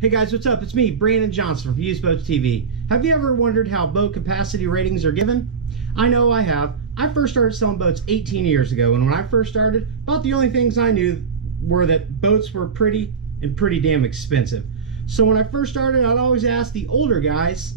Hey guys, what's up? It's me, Brandon Johnson from Used Boats TV. Have you ever wondered how boat capacity ratings are given? I know I have. I first started selling boats 18 years ago, and when I first started, about the only things I knew were that boats were pretty and pretty damn expensive. So when I first started, I'd always ask the older guys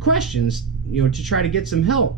questions, you know, to try to get some help.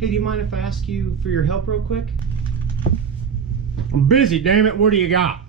Hey, do you mind if I ask you for your help real quick? I'm busy, damn it. What do you got?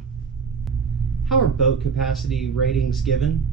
How are boat capacity ratings given?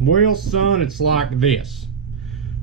Well, son, it's like this.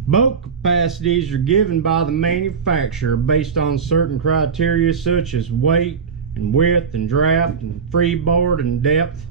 Boat capacities are given by the manufacturer based on certain criteria such as weight and width and draft and freeboard and depth.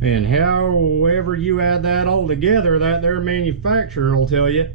And however you add that all together, that their manufacturer will tell you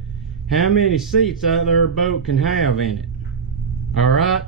how many seats that their boat can have in it. Alright?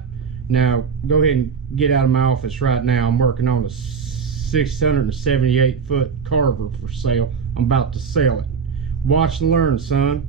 Now, go ahead and get out of my office right now. I'm working on a 678 foot carver for sale. I'm about to sell it. Watch and learn, son.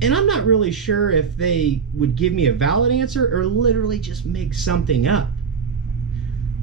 And I'm not really sure if they would give me a valid answer or literally just make something up.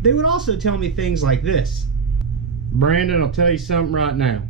They would also tell me things like this Brandon, I'll tell you something right now.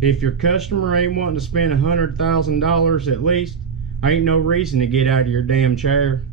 If your customer ain't wanting to spend a $100,000 at least, I ain't no reason to get out of your damn chair.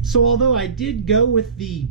So, although I did go with the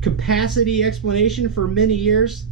capacity explanation for many years,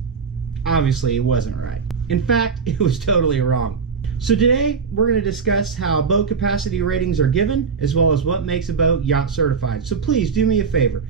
obviously it wasn't right. In fact, it was totally wrong. So today we're going to discuss how boat capacity ratings are given, as well as what makes a boat yacht certified. So please do me a favor.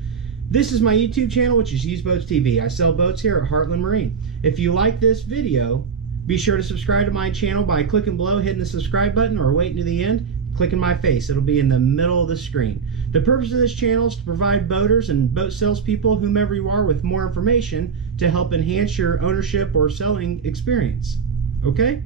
This is my YouTube channel, which is Used Boats TV. I sell boats here at Heartland Marine. If you like this video, be sure to subscribe to my channel by clicking below, hitting the subscribe button, or waiting to the end, clicking my face. It'll be in the middle of the screen. The purpose of this channel is to provide boaters and boat salespeople, whomever you are, with more information to help enhance your ownership or selling experience. Okay?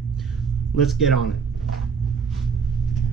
Let's get on it.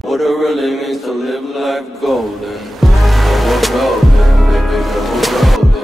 What it really means to live life golden. Oh, golden, baby, golden.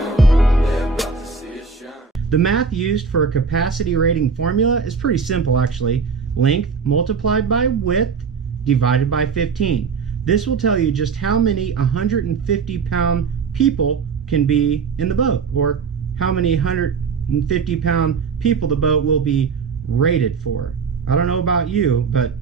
Yeah, about to see it shine. The math used for a capacity rating formula is pretty simple actually. Length multiplied by width divided by 15. This will tell you just how many 150 pound people can be in the boat or how many 150 pound people the boat will be rated for. I don't know about you, but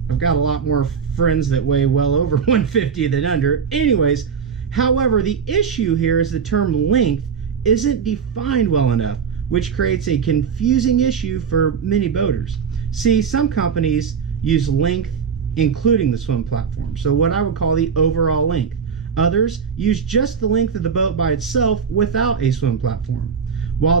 I've got a lot more friends that weigh well over 150 than under. Anyways, however, the issue here is the term length isn't defined well enough, which creates a confusing issue for many boaters. See, some companies use length including the swim platform, so what I would call the overall length. Others use just the length of the boat by itself without a swim platform, while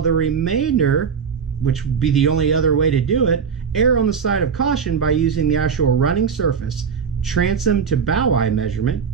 the remainder, which would be the only other way to do it, err on the side of caution by using the actual running surface, transom to bow eye measurement.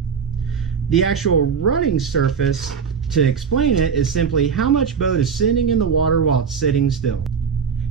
The actual running surface, to explain it, is simply how much boat is sitting in the water while it's sitting still.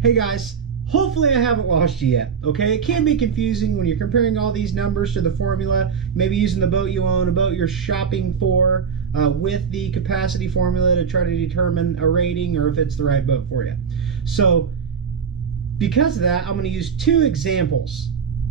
Hey guys, hopefully I haven't lost you yet, okay? It can be confusing when you're comparing all these numbers to the formula, maybe using the boat you own, a boat you're shopping for, uh, with the capacity formula to try to determine a rating or if it's the right boat for you. So, because of that, I'm going to use two examples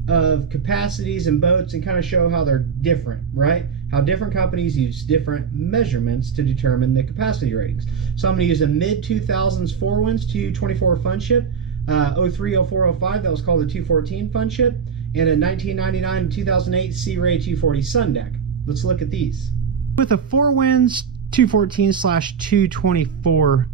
of capacities and boats and kind of show how they're different, right? How different companies use different measurements to determine the capacity ratings. So I'm going to use a mid 2000s Four Winns 224 fun ship, uh, 03, 04, 05, that was called the 214 fun ship, and a 1999 and 2008 Sea Ray 240 Sun Deck. Let's look at these. With a Four Winns 214 slash 224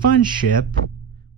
fun ship,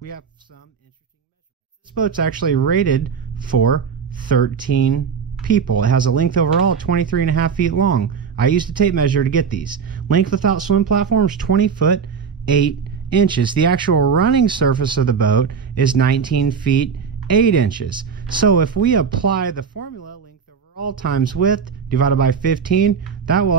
we have some interesting measurements. This boat's actually rated for 13 people. It has a length overall of 23 and a half feet long. I used a tape measure to get these. Length without swim platforms 20 foot 8 inches. The actual running surface of the boat is 19 feet 8 inches. So if we apply the formula length overall times width divided by 15, that will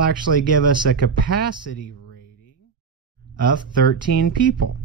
actually give us a capacity rating of 13 people.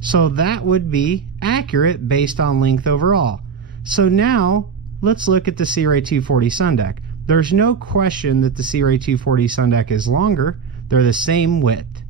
So that would be accurate based on length overall. So now let's look at the Sea Ray 240 Sun Deck. There's no question that the Sea Ray 240 Sun Deck is longer. They're the same width.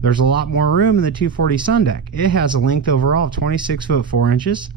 There's a lot more room in the 240 Sun Deck. It has a length overall of 26 foot 4 inches,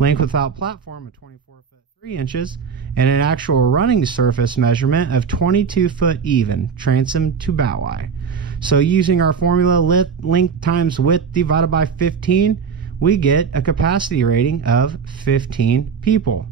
length without platform of 24 foot 3 inches, and an actual running surface measurement of 22 foot even, transom to bow eye. So using our formula length times width divided by 15, we get a capacity rating of 15 people.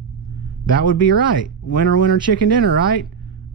That would be right. Winner, winner, chicken dinner, right?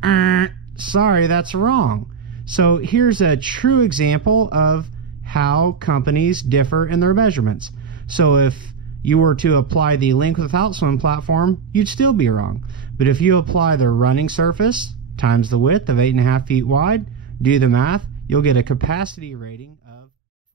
Uh, sorry, that's wrong. So here's a true example of how companies differ in their measurements. So if you were to apply the length without swim platform, you'd still be wrong. But if you apply the running surface times the width of 8.5 feet wide, do the math, you'll get a capacity rating of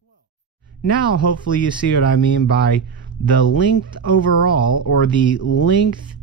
12. Now, hopefully, you see what I mean by the length overall, or the length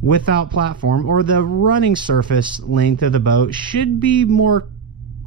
without platform, or the running surface length of the boat should be more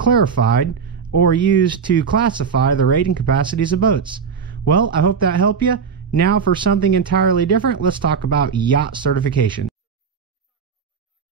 clarified or used to classify the rating capacities of boats. Well, I hope that helped you. Now, for something entirely different, let's talk about yacht certification.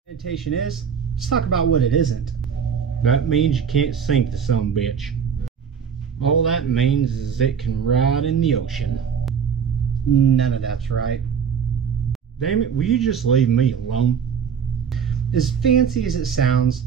Documentation is, let's talk about what it isn't. That means you can't sink the some bitch. All that means is it can ride in the ocean. None of that's right. Damn it, will you just leave me alone? As fancy as it sounds,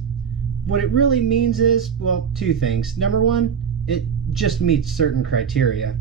what it really means is, well, two things. Number one, it just meets certain criteria.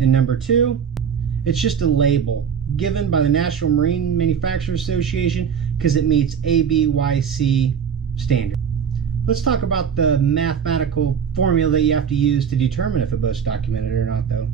And number two, it's just a label given by the National Marine Manufacturers Association because it meets ABYC standard. Let's talk about the mathematical formula that you have to use to determine if a boat's documented or not, though.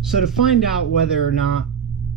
So to find out whether or not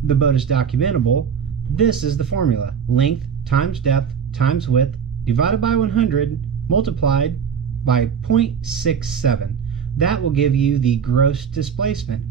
the boat is documentable, this is the formula. Length times depth times width divided by 100 multiplied by 0.67. That will give you the gross displacement.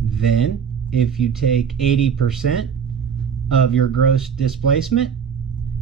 Then, if you take 80% of your gross displacement,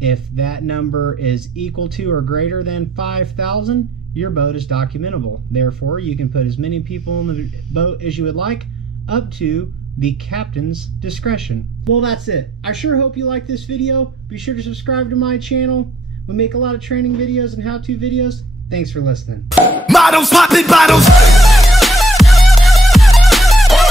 if that number is equal to or greater than 5,000, your boat is documentable. Therefore, you can put as many people in the boat as you would like, up to the captain's discretion. Well, that's it. I sure hope you like this video. Be sure to subscribe to my channel. We make a lot of training videos and how-to videos. Thanks for listening. Models popping bottles.